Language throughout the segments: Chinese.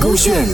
勾选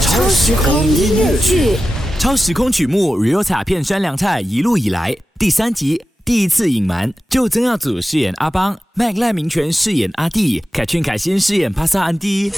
超时空音乐剧。超时空曲目《real 卡片山凉菜》一路以来第三集，第一次隐瞒，就曾耀祖饰演阿邦麦赖明权饰演阿弟，凯俊凯欣饰演帕萨安迪。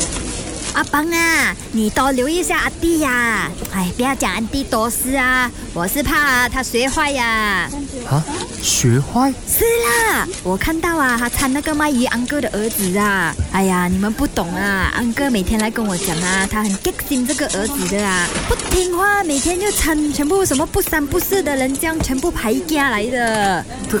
阿邦啊，你多留意一下阿弟呀！哎，不要讲安迪多事啊，我是怕他学坏呀。啊，学坏？是啦，我看到啊，他参那个卖鱼安哥的儿子啊。哎呀，你们不懂啊，安哥每天来跟我讲啊，他很 get 心这个儿子的啊，不听话，每天就参全部什么不三不四的人，这样全部排家来的。这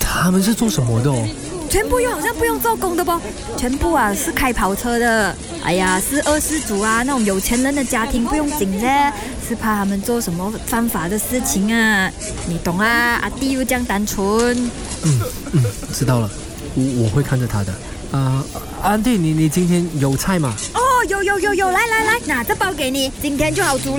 他们是做什么的哦？全部又好像不用做工的不？全部啊是开跑车的。哎呀，是二世祖啊，那种有钱人的家庭不用紧噻，是怕他们做什么犯法的事情啊？你懂啊？阿弟又这样单纯。嗯嗯，知道了，我我会看着他的。啊，安迪，你你今天有菜吗？哦，有有有有，来来来，拿这包给你，今天就好煮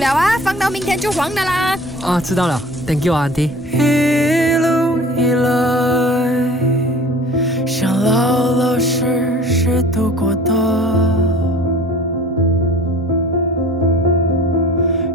了啊，放到明天就黄的啦。啊，知道了，Thank you，安迪。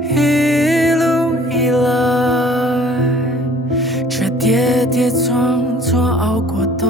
一路以来，这跌跌撞撞熬过的。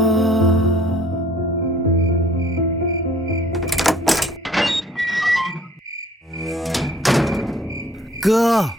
哥，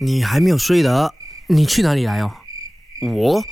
你还没有睡的？你去哪里来哦？我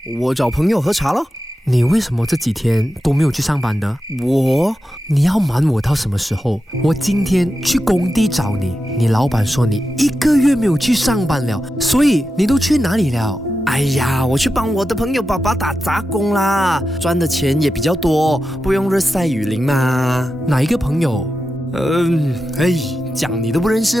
我找朋友喝茶了。你为什么这几天都没有去上班的？我你要瞒我到什么时候？我今天去工地找你，你老板说你一个月没有去上班了，所以你都去哪里了？哎呀，我去帮我的朋友爸爸打杂工啦，赚的钱也比较多，不用日晒雨淋嘛。哪一个朋友？嗯，哎，讲你都不认识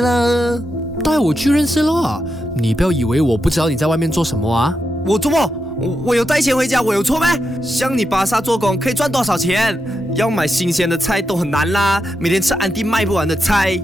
了。带我去认识了。你不要以为我不知道你在外面做什么啊！我做么？我我有带钱回家，我有错咩？像你巴萨做工可以赚多少钱？要买新鲜的菜都很难啦，每天吃安迪卖不完的菜。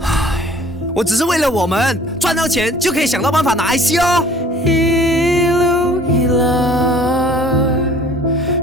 唉，我只是为了我们赚到钱就可以想到办法拿 IC 哦。一路以来，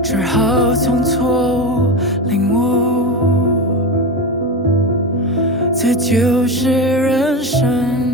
只好从错误领悟，这就是人生。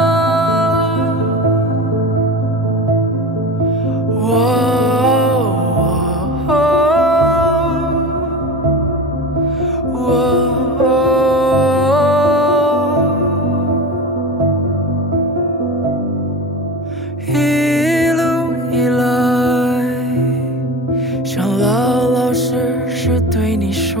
老老实实对你说，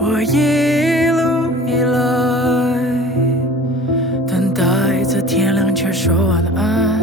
我一路以来等待着天亮却说晚安。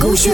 勾选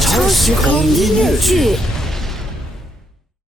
超时空音乐剧。